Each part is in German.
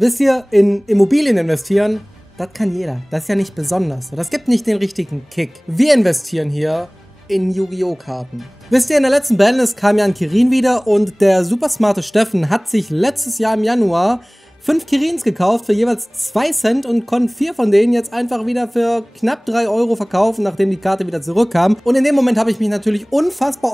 Wisst ihr, in Immobilien investieren, das kann jeder. Das ist ja nicht besonders. Das gibt nicht den richtigen Kick. Wir investieren hier in Yu-Gi-Oh! Karten. Wisst ihr, in der letzten Bandlist kam ja ein Kirin wieder und der super smarte Steffen hat sich letztes Jahr im Januar fünf Kirins gekauft für jeweils 2 Cent und konnte vier von denen jetzt einfach wieder für knapp 3 Euro verkaufen, nachdem die Karte wieder zurückkam. Und in dem Moment habe ich mich natürlich unfassbar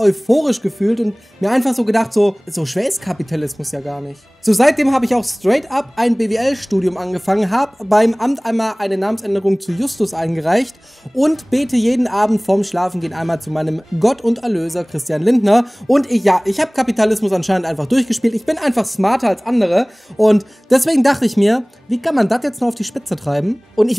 euphorisch gefühlt und mir einfach so gedacht, so, so schwer ist Kapitalismus ja gar nicht. So seitdem habe ich auch straight up ein BWL-Studium angefangen, habe beim Amt einmal eine Namensänderung zu Justus eingereicht und bete jeden Abend vorm Schlafengehen einmal zu meinem Gott und Erlöser Christian Lindner. Und ich, ja, ich habe Kapitalismus anscheinend einfach durchgespielt. Ich bin einfach smarter als andere und Deswegen dachte ich mir, wie kann man das jetzt noch auf die Spitze treiben? Und ich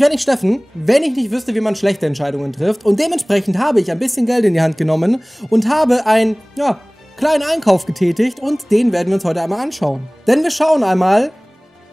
wäre nicht Steffen, wenn ich nicht wüsste, wie man schlechte Entscheidungen trifft. Und dementsprechend habe ich ein bisschen Geld in die Hand genommen und habe ein, ja, kleinen Einkauf getätigt und den werden wir uns heute einmal anschauen. Denn wir schauen einmal,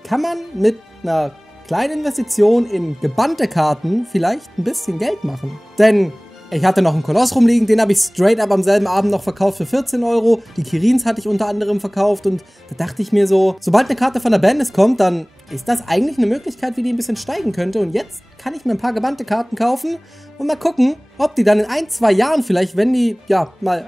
kann man mit einer kleinen Investition in gebannte Karten vielleicht ein bisschen Geld machen? Denn ich hatte noch einen Koloss rumliegen, den habe ich straight up am selben Abend noch verkauft für 14 Euro. Die Kirins hatte ich unter anderem verkauft und da dachte ich mir so, sobald eine Karte von der Bandis kommt, dann ist das eigentlich eine Möglichkeit, wie die ein bisschen steigen könnte. Und jetzt kann ich mir ein paar gebannte Karten kaufen und mal gucken, ob die dann in ein, zwei Jahren vielleicht, wenn die ja mal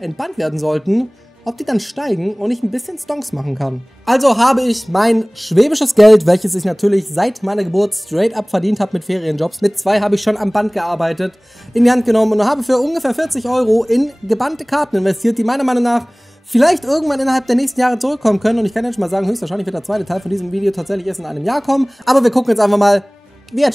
entbannt werden sollten, ob die dann steigen und ich ein bisschen Stonks machen kann. Also habe ich mein schwäbisches Geld, welches ich natürlich seit meiner Geburt straight up verdient habe mit Ferienjobs, mit zwei habe ich schon am Band gearbeitet, in die Hand genommen und habe für ungefähr 40 Euro in gebannte Karten investiert, die meiner Meinung nach vielleicht irgendwann innerhalb der nächsten Jahre zurückkommen können. Und ich kann jetzt schon mal sagen, höchstwahrscheinlich wird der zweite Teil von diesem Video tatsächlich erst in einem Jahr kommen. Aber wir gucken jetzt einfach mal, wie hat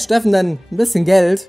Steffen denn ein bisschen Geld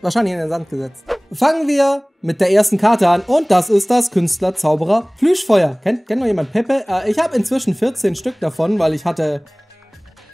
wahrscheinlich in den Sand gesetzt. Fangen wir mit der ersten Karte an und das ist das Künstler-Zauberer Plüschfeuer. Kennt, kennt noch jemand Pepe? Äh, ich habe inzwischen 14 Stück davon, weil ich hatte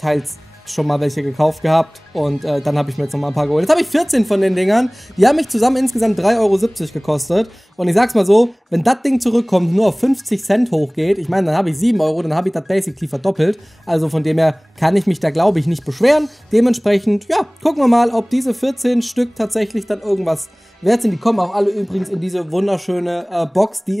teils schon mal welche gekauft gehabt und äh, dann habe ich mir jetzt noch mal ein paar geholt. Jetzt habe ich 14 von den Dingern. Die haben mich zusammen insgesamt 3,70 Euro gekostet. Und ich sag's mal so, wenn das Ding zurückkommt, nur auf 50 Cent hochgeht, ich meine, dann habe ich 7 Euro, dann habe ich das basically verdoppelt. Also von dem her kann ich mich da, glaube ich, nicht beschweren. Dementsprechend, ja, gucken wir mal, ob diese 14 Stück tatsächlich dann irgendwas wert sind. Die kommen auch alle übrigens in diese wunderschöne äh, Box. Die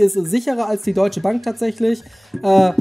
ist sicherer als die Deutsche Bank tatsächlich. Äh,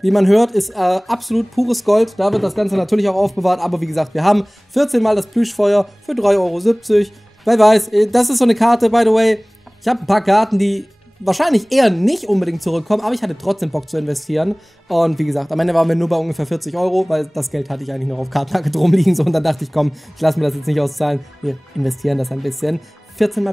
wie man hört, ist äh, absolut pures Gold. Da wird das Ganze natürlich auch aufbewahrt. Aber wie gesagt, wir haben 14 Mal das Plüschfeuer für 3,70 Euro. Wer weiß, äh, das ist so eine Karte, by the way. Ich habe ein paar Karten, die wahrscheinlich eher nicht unbedingt zurückkommen, aber ich hatte trotzdem Bock zu investieren. Und wie gesagt, am Ende waren wir nur bei ungefähr 40 Euro, weil das Geld hatte ich eigentlich noch auf Kartenmarket rumliegen. So, und dann dachte ich, komm, ich lasse mir das jetzt nicht auszahlen. Wir investieren das ein bisschen. 14 mal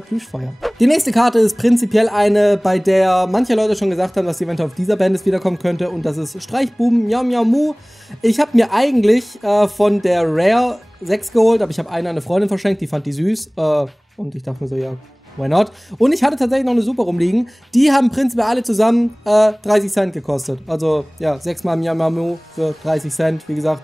Plüschfeuer. Die nächste Karte ist prinzipiell eine, bei der manche Leute schon gesagt haben, dass sie eventuell auf dieser Bandis wiederkommen könnte und das ist Streichbuben Miau Miau Mu. Ich habe mir eigentlich äh, von der Rare 6 geholt, aber ich habe eine an eine Freundin verschenkt, die fand die süß äh, und ich dachte mir so, ja, why not? Und ich hatte tatsächlich noch eine Super rumliegen. Die haben prinzipiell alle zusammen äh, 30 Cent gekostet. Also ja, 6 mal Miau Miau Mu für 30 Cent. Wie gesagt,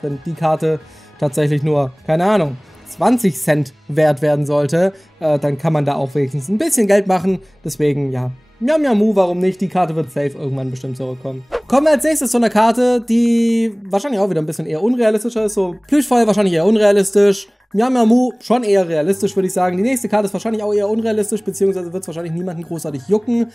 wenn die Karte tatsächlich nur, keine Ahnung, 20 Cent wert werden sollte, äh, dann kann man da auch wenigstens ein bisschen Geld machen. Deswegen, ja, Miam warum nicht? Die Karte wird safe irgendwann bestimmt zurückkommen. Kommen wir als nächstes zu einer Karte, die wahrscheinlich auch wieder ein bisschen eher unrealistischer ist. So Plüschfeuer wahrscheinlich eher unrealistisch. Miam Miam Mu schon eher realistisch, würde ich sagen. Die nächste Karte ist wahrscheinlich auch eher unrealistisch, beziehungsweise wird es wahrscheinlich niemanden großartig jucken,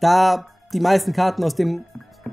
da die meisten Karten aus dem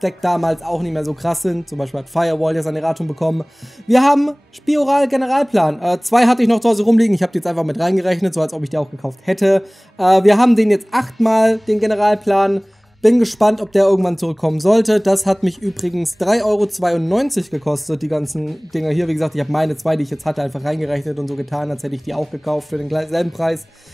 Deck damals auch nicht mehr so krass sind. Zum Beispiel hat Firewall ja seine Ratung bekommen. Wir haben Spioral Generalplan. Äh, zwei hatte ich noch zu Hause rumliegen. Ich habe die jetzt einfach mit reingerechnet, so als ob ich die auch gekauft hätte. Äh, wir haben den jetzt achtmal, den Generalplan. Bin gespannt, ob der irgendwann zurückkommen sollte. Das hat mich übrigens 3,92 Euro gekostet, die ganzen Dinger hier. Wie gesagt, ich habe meine zwei, die ich jetzt hatte, einfach reingerechnet und so getan, als hätte ich die auch gekauft für den selben Preis.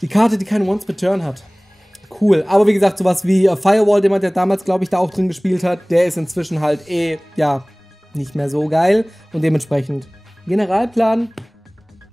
Die Karte, die keinen Once-Per-Turn hat cool. Aber wie gesagt, sowas wie äh, Firewall, den man der damals, glaube ich, da auch drin gespielt hat, der ist inzwischen halt eh, ja, nicht mehr so geil. Und dementsprechend Generalplan.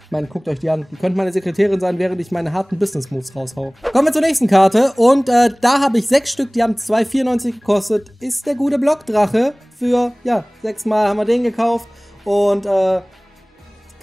Ich meine, guckt euch die an. Die könnte meine Sekretärin sein, während ich meine harten Business Moves raushau. Kommen wir zur nächsten Karte. Und äh, da habe ich sechs Stück, die haben 2,94 gekostet. Ist der gute Blockdrache. Für, ja, sechsmal haben wir den gekauft. Und, äh,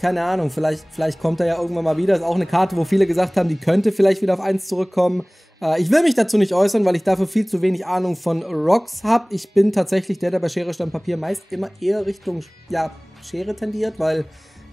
keine Ahnung, vielleicht, vielleicht kommt er ja irgendwann mal wieder. Ist auch eine Karte, wo viele gesagt haben, die könnte vielleicht wieder auf 1 zurückkommen. Äh, ich will mich dazu nicht äußern, weil ich dafür viel zu wenig Ahnung von Rocks habe. Ich bin tatsächlich der, der bei Schere, Stein, Papier meist immer eher Richtung ja, Schere tendiert, weil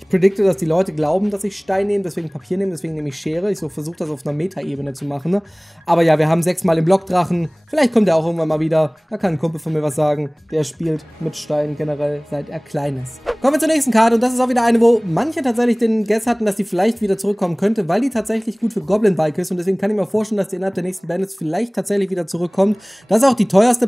ich predikte, dass die Leute glauben, dass ich Stein nehme, deswegen Papier nehme, deswegen nehme ich Schere. Ich so versuche das auf einer Metaebene zu machen. Ne? Aber ja, wir haben sechsmal den Blockdrachen. Vielleicht kommt er auch irgendwann mal wieder. Da kann ein Kumpel von mir was sagen. Der spielt mit Stein generell, seit er klein ist. Kommen wir zur nächsten Karte und das ist auch wieder eine, wo manche tatsächlich den Guess hatten, dass die vielleicht wieder zurückkommen könnte, weil die tatsächlich gut für Goblin Bike ist und deswegen kann ich mir vorstellen, dass die innerhalb der nächsten Bandits vielleicht tatsächlich wieder zurückkommt. Das ist auch die teuerste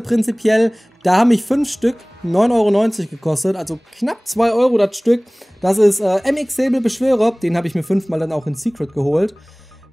prinzipiell. Da haben mich fünf Stück 9,90 Euro gekostet, also knapp 2 Euro das Stück. Das ist äh, MX Säbel Beschwörer, den habe ich mir fünfmal dann auch in Secret geholt.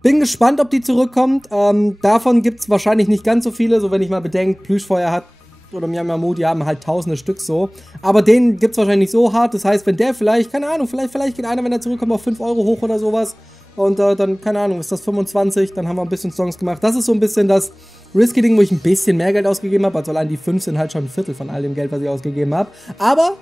Bin gespannt, ob die zurückkommt. Ähm, davon gibt es wahrscheinlich nicht ganz so viele, so wenn ich mal bedenke, Plüschfeuer hat oder Miamamu, die haben halt tausende Stück so. Aber den gibt es wahrscheinlich nicht so hart. Das heißt, wenn der vielleicht, keine Ahnung, vielleicht, vielleicht geht einer, wenn er zurückkommt, auf 5 Euro hoch oder sowas. Und äh, dann, keine Ahnung, ist das 25, dann haben wir ein bisschen Songs gemacht. Das ist so ein bisschen das Risky-Ding, wo ich ein bisschen mehr Geld ausgegeben habe. Also allein die 5 sind halt schon ein Viertel von all dem Geld, was ich ausgegeben habe. Aber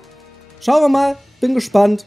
schauen wir mal, bin gespannt,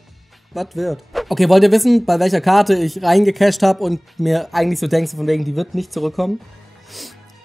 was wird. Okay, wollt ihr wissen, bei welcher Karte ich reingecasht habe und mir eigentlich so denkst, von wegen, die wird nicht zurückkommen?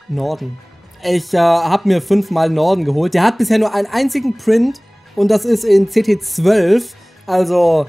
Norden. Ich äh, habe mir fünfmal Norden geholt. Der hat bisher nur einen einzigen Print und das ist in CT12. Also,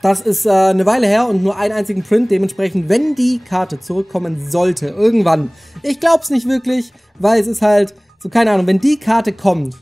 das ist äh, eine Weile her und nur einen einzigen Print. Dementsprechend, wenn die Karte zurückkommen sollte, irgendwann. Ich glaube es nicht wirklich, weil es ist halt, so keine Ahnung, wenn die Karte kommt,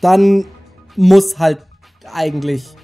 dann muss halt eigentlich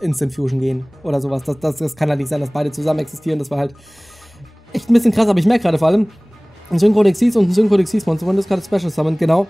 Instant Fusion gehen oder sowas. Das, das, das kann halt nicht sein, dass beide zusammen existieren. Das war halt echt ein bisschen krass, aber ich merke gerade vor allem, ein Synchronexis und ein Synchronexis-Monster von Discard Special Summon, genau.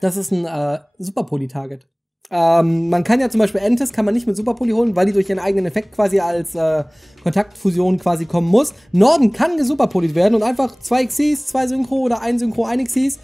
Das ist ein äh, Super Poly-Target. Ähm, man kann ja zum Beispiel Entes kann man nicht mit Super Poly holen, weil die durch ihren eigenen Effekt quasi als äh, Kontaktfusion quasi kommen muss. Norden kann gesuperpoliert werden und einfach zwei Xyz, zwei Synchro oder ein Synchro, ein Xyz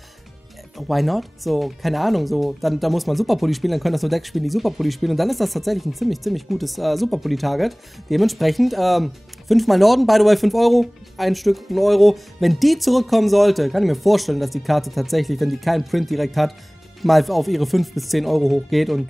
why not? So, keine Ahnung, so, dann da muss man Superpoli spielen, dann können das nur Decks spielen, die Superpoli spielen und dann ist das tatsächlich ein ziemlich, ziemlich gutes äh, Superpoli-Target. Dementsprechend, ähm, fünfmal Norden, by the way, 5 Euro, ein Stück, 1 Euro. Wenn die zurückkommen sollte, kann ich mir vorstellen, dass die Karte tatsächlich, wenn die keinen Print direkt hat, mal auf ihre 5 bis 10 Euro hochgeht und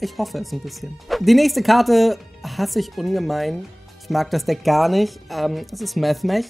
ich hoffe es ein bisschen. Die nächste Karte hasse ich ungemein. Ich mag das Deck gar nicht. Ähm, das ist Mathmech.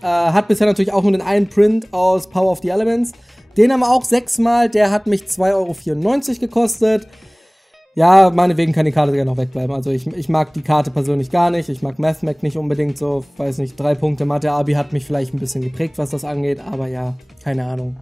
Äh, hat bisher natürlich auch nur den einen Print aus Power of the Elements. Den haben wir auch sechsmal. Der hat mich 2,94 Euro gekostet. Ja, meinetwegen kann die Karte gerne noch wegbleiben. Also ich, ich mag die Karte persönlich gar nicht. Ich mag MathMac nicht unbedingt so. Weiß nicht, drei Punkte Mathe Abi hat mich vielleicht ein bisschen geprägt, was das angeht. Aber ja, keine Ahnung.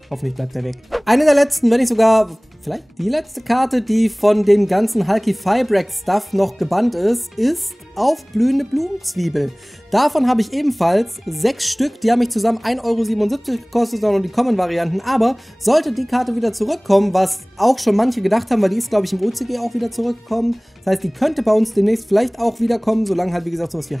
Hoffentlich bleibt er weg. Eine der letzten, wenn nicht sogar vielleicht die letzte Karte, die von dem ganzen Hulky Firebrack Stuff noch gebannt ist, ist aufblühende Blumenzwiebel. Davon habe ich ebenfalls sechs Stück, die haben mich zusammen 1,77 Euro gekostet, sondern die Common-Varianten. Aber sollte die Karte wieder zurückkommen, was auch schon manche gedacht haben, weil die ist, glaube ich, im OCG auch wieder zurückgekommen. Das heißt, die könnte bei uns demnächst vielleicht auch wiederkommen, solange halt, wie gesagt, sowas wie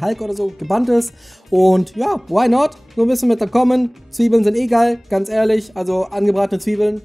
Hulk oder so gebannt ist. Und ja, why not? So ein bisschen mit der Common. Zwiebeln sind eh geil, ganz ehrlich. Also angebratene Zwiebeln,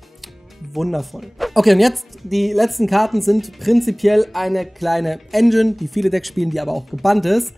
wundervoll. Okay, und jetzt die letzten Karten sind prinzipiell eine kleine Engine, die viele Decks spielen, die aber auch gebannt ist.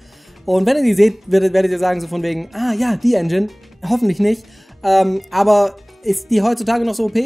Und wenn ihr die seht, werdet, werdet ihr sagen so von wegen, ah ja, die Engine, hoffentlich nicht. Ähm, aber ist die heutzutage noch so OP?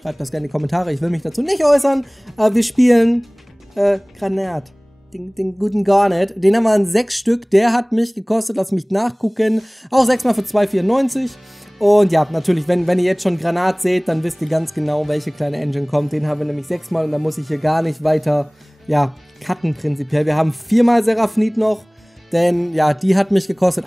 Schreibt das gerne in die Kommentare, ich will mich dazu nicht äußern. Äh, wir spielen äh, Granat. Den, den, guten Garnet. Den haben wir an sechs Stück. Der hat mich gekostet, lass mich nachgucken. Auch sechsmal für 2,94. Und ja, natürlich, wenn, wenn ihr jetzt schon Granat seht, dann wisst ihr ganz genau, welche kleine Engine kommt. Den haben wir nämlich sechsmal und da muss ich hier gar nicht weiter, ja, cutten prinzipiell. Wir haben viermal Seraphnit noch, denn ja, die hat mich gekostet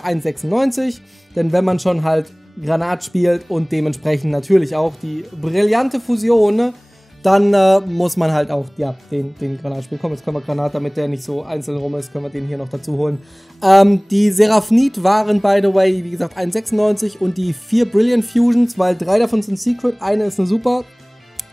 1,96. Denn wenn man schon halt Granat spielt und dementsprechend natürlich auch die brillante Fusion dann äh, muss man halt auch ja, den, den Granat spielen. Komm, jetzt können wir Granat, damit der nicht so einzeln rum ist, können wir den hier noch dazu holen. Ähm, die Seraphnit waren, by the way, wie gesagt, 1,96 und die vier Brilliant Fusions, weil drei davon sind Secret, eine ist eine Super,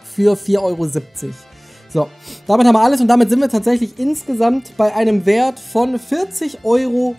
für 4,70 Euro. So, damit haben wir alles und damit sind wir tatsächlich insgesamt bei einem Wert von 40,07 Euro.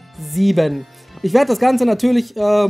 Ich werde das Ganze natürlich äh,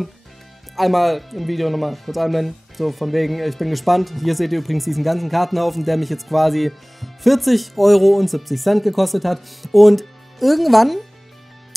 einmal im Video nochmal kurz einblenden. So, von wegen, ich bin gespannt. Hier seht ihr übrigens diesen ganzen Kartenhaufen, der mich jetzt quasi 40 Euro und 70 Cent gekostet hat. Und irgendwann,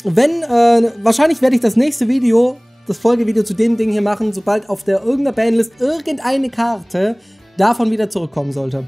wenn, äh, wahrscheinlich werde ich das nächste Video, das Folgevideo zu dem Ding hier machen, sobald auf der irgendeiner Bandlist irgendeine Karte davon wieder zurückkommen sollte.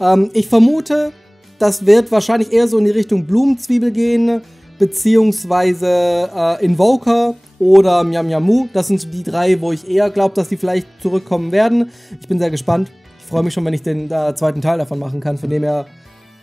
Ähm, ich vermute, das wird wahrscheinlich eher so in die Richtung Blumenzwiebel gehen, beziehungsweise äh, Invoker oder Miam Yamu. Das sind so die drei, wo ich eher glaube, dass die vielleicht zurückkommen werden. Ich bin sehr gespannt. Ich freue mich schon, wenn ich den äh, zweiten Teil davon machen kann. Von dem her,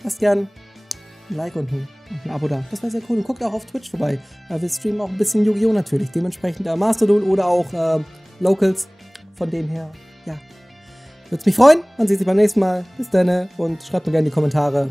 lasst gern ein Like und ein, ein Abo da. Das wäre sehr cool. Und guckt auch auf Twitch vorbei. Äh, wir streamen auch ein bisschen Yu-Gi-Oh! natürlich. Dementsprechend äh, Master Duel oder auch äh, Locals. Von dem her, ja. Würde mich freuen. Man sieht sich beim nächsten Mal. Bis dann und schreibt mir gerne in die Kommentare,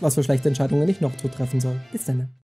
was für schlechte Entscheidungen ich noch zu treffen soll. Bis dann.